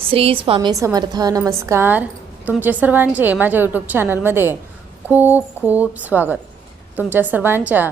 श्री स्वामी समर्थ नमस्कार. तुमचे सर्वांचे माझ्या यूट्यूब चॅनलमध्ये खूप खूप स्वागत. तुमच्या सर्वांच्या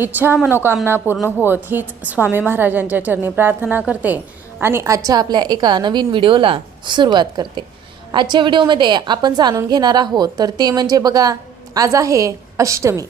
इच्छा मनोकामना पूर्ण होत हीच स्वामी महाराजांच्या चरणी प्रार्थना करते आणि आजच्या आपल्या एका नवीन व्हिडिओला सुरुवात करते. आजच्या व्हिडिओमध्ये आपण जाणून घेणार आहोत तर ते म्हणजे बघा आज आहे अष्टमी.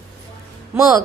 मग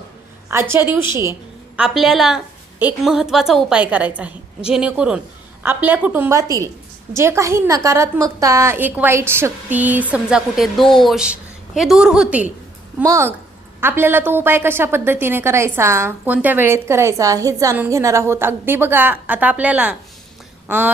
आजच्या दिवशी आपल्याला एक महत्त्वाचा उपाय करायचा आहे. जेणेकरून आपल्या कुटुंबातील जे काही नकारात्मकता एक वाईट शक्ती समजा कुठे दोष हे दूर होतील. मग आपल्याला तो उपाय कशा पद्धतीने करायचा कोणत्या वेळेत करायचा हेच जाणून घेणार आहोत. अगदी बघा आता आपल्याला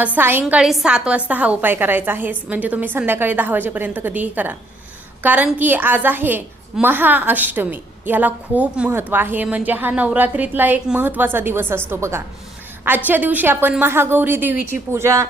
सायंकाळी सात वाजता हा उपाय करायचा आहे. म्हणजे तुम्ही संध्याकाळी दहा वाजेपर्यंत कधीही करा. कारण की आज आहे महाअष्टमी. याला खूप महत्त्व आहे. म्हणजे हा नवरात्रीतला एक महत्त्वाचा दिवस असतो बघा. आजच्या दिवशी आपण महागौरी देवीची पूजा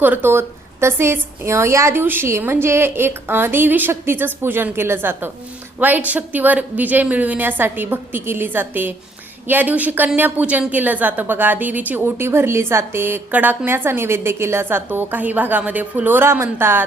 करतो. तसेच या दिवशी म्हणजे एक देवी शक्तीचंच पूजन केलं जातं. वाईट शक्तीवर विजय मिळविण्यासाठी भक्ती केली जाते. या दिवशी कन्यापूजन केलं जातं बघा. देवीची ओटी भरली जाते. कडाकण्याचा नैवेद्य केला जातो. काही भागामध्ये फुलोरा म्हणतात.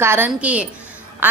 कारण की आ,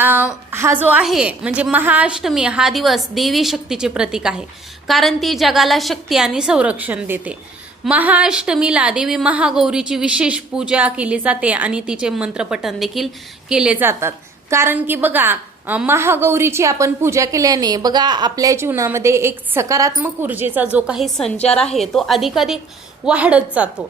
हा जो आहे म्हणजे महाअष्टमी हा दिवस देवी शक्तीचे प्रतीक आहे. कारण ती जगाला शक्ती आणि संरक्षण देते. महाअष्टमीला देवी महागौरीची विशेष पूजा केली जाते आणि तिचे मंत्रपठण देखील केले जातात. कारण की बघा महागौरीची आपण पूजा केल्याने बघा आपल्या जीवनामध्ये एक सकारात्मक ऊर्जेचा जो काही संचार आहे तो अधिकाधिक वाढत जातो.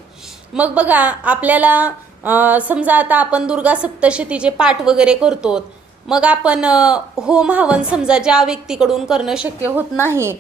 मग बघा आपल्याला समजा आता आपण दुर्गा सप्तशतीचे पाठ वगैरे करतो मग आपण होम हवन समजा ज्या व्यक्तीकडून करणं शक्य होत नाही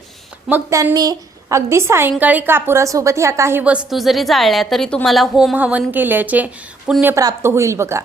मग त्यांनी अगदी सायंकाळी कापुरासोबत ह्या काही वस्तू जरी जाळल्या तरी तुम्हाला होम हवन केल्याचे पुण्य प्राप्त होईल बघा.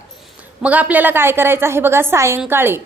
मग आपल्याला काय करायचं आहे बघा सायंकाळी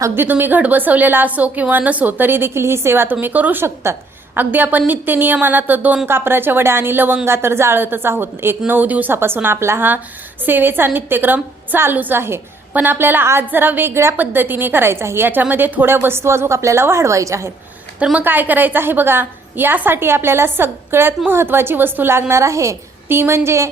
अगदी तुम्ही घट बसवलेला असो किंवा नसो तरी देखील ही सेवा तुम्ही करू शकतात. अगदी आपण नित्य नियमानात दोन कापराच्या वड्या आणि लवंगा तर जाळतच आहोत. एक नऊ दिवसापासून आपला हा सेवेचा नित्यक्रम चालूच आहे. पण आपल्याला आज जरा वेगळ्या पद्धतीने करायचं आहे. याच्यामध्ये थोड्या वस्तू अजून आपल्याला वाढवायच्या आहेत. तर मग काय करायचं आहे बघा यासाठी आपल्याला सगळ्यात महत्त्वाची वस्तू लागणार आहे ती म्हणजे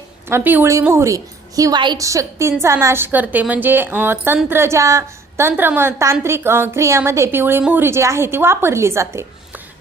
पिवळी मोहरी. ही वाईट शक्तींचा नाश करते. म्हणजे तंत्र ज्या तंत्र म तांत्रिक क्रियामध्ये पिवळी मोहरी जी आहे ती वापरली जाते.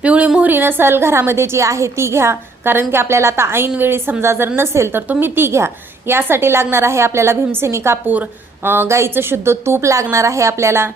पिवळी मोहरी नसेल घरामध्ये जी आहे ती घ्या. कारण की आपल्याला आता ऐनवेळी समजा जर नसेल तर तुम्ही ती घ्या. यासाठी लागणार आहे आपल्याला भीमसेनी कापूर गाईचं शुद्ध तूप लागणार आहे आपल्याला.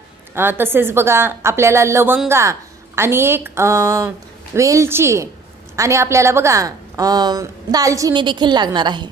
तसेच बघा आपल्याला लवंगा आणि एक वेलची आणि आपल्याला बघा दालचिनी देखील लागणार आहे.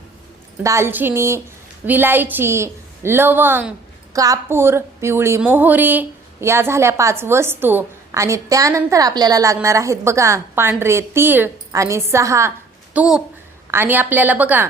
दालचिनी विलायची लवंग कापूर पिवळी मोहरी या झाल्या पाच वस्तू आणि त्यानंतर आपल्याला लागणार आहेत बघा पांढरे तीळ आणि सहा तूप. आणि आपल्याला बघा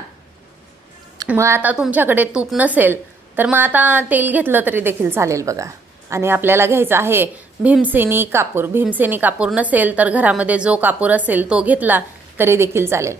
मग आता तुमच्याकडे तूप नसेल तर मग आता तेल घेतलं तरी देखील चालेल बघा. आणि आपल्याला घ्यायचं आहे भीमसेनी कापूर. भीमसेनी कापूर नसेल तर घरामध्ये जो कापूर असेल तो घेतला तरी देखील चालेल.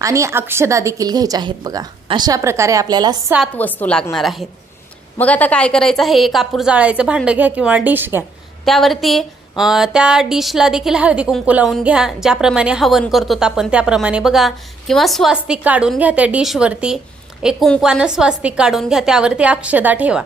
आणि अक्षदा देखील घ्यायच्या आहेत बघा. अशा प्रकारे आपल्याला सात वस्तू लागणार आहेत. मग आता काय करायचं आहे? कापूर जाळायचं भांडं घ्या किंवा डिश घ्या. त्यावरती त्या डिशला देखील हळदी कुंकू लावून घ्या. ज्याप्रमाणे हवन करतो आपण त्याप्रमाणे बघा. किंवा स्वास्तिक काढून घ्या त्या डिशवरती. एक कुंकवानं स्वास्तिक काढून घ्या त्यावरती अक्षदा ठेवा.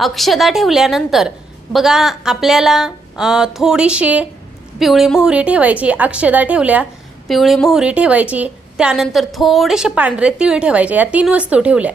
अक्षदा ठेवल्यानंतर बघा आपल्याला थोडीशी पिवळी मोहरी ठेवायची. अक्षदा ठेवल्या पिवळी मोहरी ठेवायची. त्यानंतर थोडेसे पांढरे तीळ ठेवायचे. या तीन वस्तू ठेवल्या.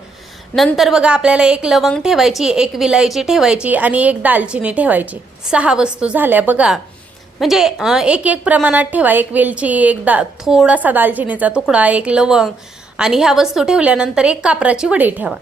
नंतर बघा आपल्याला एक लवंग ठेवायची एक विलायची ठेवायची आणि एक दालचिनी ठेवायची. सहा वस्तू झाल्या बघा. म्हणजे एक एक प्रमाणात ठेवा. एक वेलची एक दा थोडासा दालचिनीचा तुकडा एक लवंग आणि ह्या वस्तू ठेवल्यानंतर एक कापराची वडी ठेवा.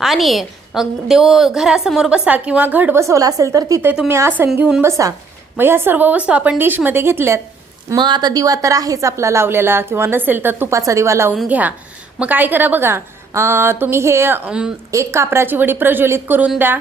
आणि देव घरासमोर बसा किंवा घट बसवला असेल तर तिथे तुम्ही आसन घेऊन बसा. मग ह्या सर्व वस्तू आपण डिशमध्ये घेतल्यात. मग आता दिवा तर आहेच आपला लावलेला किंवा नसेल तर तुपाचा दिवा लावून घ्या. मग काय करा बघा तुम्ही हे एक कापराची वडी प्रज्वलित करून द्या.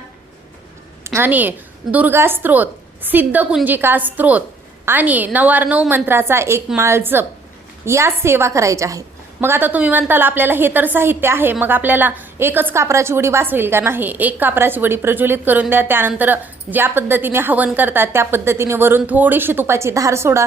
आणि दुर्गा स्त्रोत सिद्ध कुंजिका स्त्रोत आणि नवार्णव मंत्राचा एक माळ जप या सेवा करायच्या आहेत. मग आता तुम्ही म्हणताल आपल्याला हे तर साहित्य आहे मग आपल्याला एकच कापराची वडी वाचवेल का नाही? एक कापराची वडी प्रज्वलित करून द्या त्यानंतर ज्या पद्धतीने हवन करतात त्या पद्धतीने वरून थोडीशी तुपाची धार सोडा.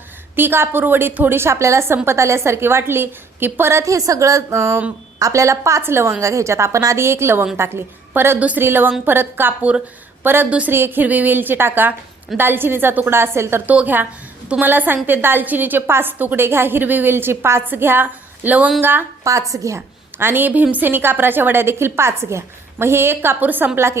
ती कापूरवडी थोडीशी आपल्याला संपत आल्यासारखी वाटली की परत हे सगळं आपल्याला पाच लवंगा घ्यायच्यात. आपण आधी एक लवंग टाकली. परत दुसरी लवंग परत कापूर परत दुसरी एक हिरवी वेलची टाका. दालचिनीचा तुकडा असेल तर तो घ्या. तुम्हाला सांगते दालचिनीचे पाच तुकडे घ्या हिरवी वेलची पाच घ्या. लवंगा पाच घ्या. आणि भीमसेनी कापराच्या वड्या देखील पाच घ्या. मग हे एक कापूर संपला की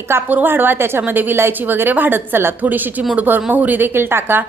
कापूर वाढवा त्याच्यामध्ये विलायची वगैरे वाढत चला. थोडीशी चिमुडभर मोहरी देखील टाका.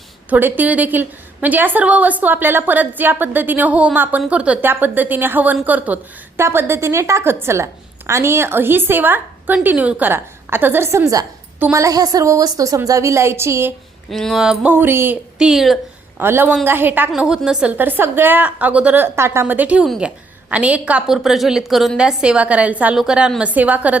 थोडे तीळ देखील. म्हणजे या सर्व वस्तू आपल्याला परत ज्या पद्धतीने होम आपण करतो त्या पद्धतीने हवन करतो त्या पद्धतीने टाकत चला. आणि ही सेवा कंटिन्यू करा. आता जर समजा तुम्हाला ह्या सर्व वस्तू समजा विलायची मोहरी तीळ लवंगा हे टाकणं होत नसेल तर सगळ्या अगोदर ताटामध्ये ठेवून घ्या. आणि एक कापूर प्रज्वलित करून द्या सेवा करायला चालू करा आणि मग सेवा करत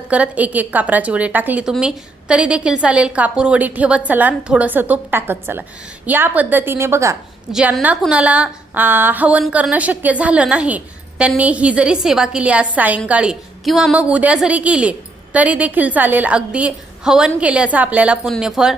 करत एक एक कापराची वडी टाकली तुम्ही तरी देखील चालेल. कापूर वडी ठेवत चला आणि थोडंसं तूप टाकत चला. या पद्धतीने बघा ज्यांना कुणाला हवन करणं शक्य झालं नाही त्यांनी ही जरी सेवा केली आज सायंकाळी किंवा मग उद्या जरी केली तरी देखील चालेल. अगदी हवन केल्याचं आपल्याला पुण्यफळ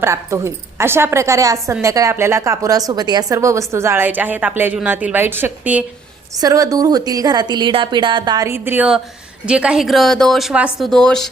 प्राप्त होईल. अशा प्रकारे आज संध्याकाळी आपल्याला कापुरासोबत या सर्व वस्तू जाळायच्या आहेत. आपल्या जीवनातील वाईट शक्ती सर्व दूर होतील. घरातील इडापिडा दारिद्र्य जे काही ग्रहदोष वास्तुदोष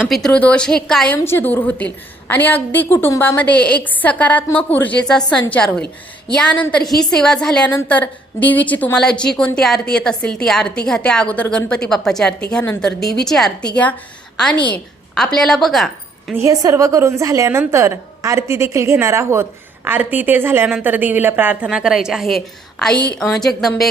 पितृदोष हे कायमचे दूर होतील आणि अगदी कुटुंबामध्ये एक सकारात्मक ऊर्जेचा संचार होईल. यानंतर ही सेवा झाल्यानंतर देवीची तुम्हाला जी कोणती आरती येत असेल ती आरती घ्या. त्या अगोदर गणपती बाप्पाची आरती घ्या नंतर देवीची आरती घ्या. आणि आपल्याला बघा हे सर्व करून झाल्यानंतर आरती देखील घेणार आहोत. आरती ते झाल्यानंतर देवीला प्रार्थना करायची आहे. आई जगदंबे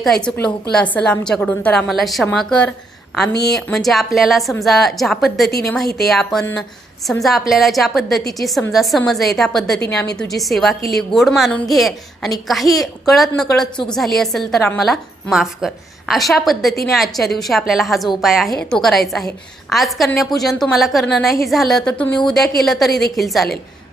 काही चुकलं हुकलं असेल आमच्याकडून तर आम्हाला क्षमा कर. आम्ही म्हणजे आपल्याला समजा ज्या पद्धतीने माहिती आहे आपण समजा आपल्याला ज्या पद्धतीची समजा समज आहे त्या पद्धतीने आम्ही तुझी सेवा केली गोड मानून घे आणि काही कळत न कळत चूक झाली असेल तर आम्हाला माफ कर. अशा पद्धतीने आजच्या दिवशी आपल्याला हा जो उपाय आहे तो करायचा आहे. आज कन्यापूजन तुम्हाला करणं नाही झालं तर तुम्ही उद्या केलं तरी देखील चालेल.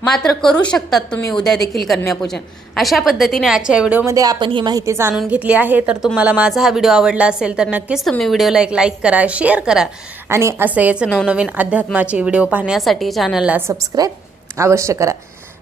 मात्र करू शकतात तुम्ही उद्या देखील कन्यापूजन. अशा पद्धतीने आजच्या व्हिडिओमध्ये आपण ही माहिती जाणून घेतली आहे. तर तुम्हाला माझा हा व्हिडिओ आवडला असेल तर नक्कीच तुम्ही व्हिडिओला एक लाईक करा शेअर करा आणि असेच नवनवीन अध्यात्माचे व्हिडिओ पाहण्यासाठी चॅनलला सबस्क्राईब अवश्य करा.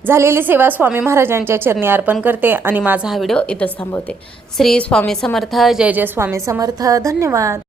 झालेली सेवा स्वामी महाराजांच्या चरणी अर्पण करते आणि माझा हा व्हिडिओ इथंच थांबवते. श्री स्वामी समर्थ जय जय स्वामी समर्थ. धन्यवाद.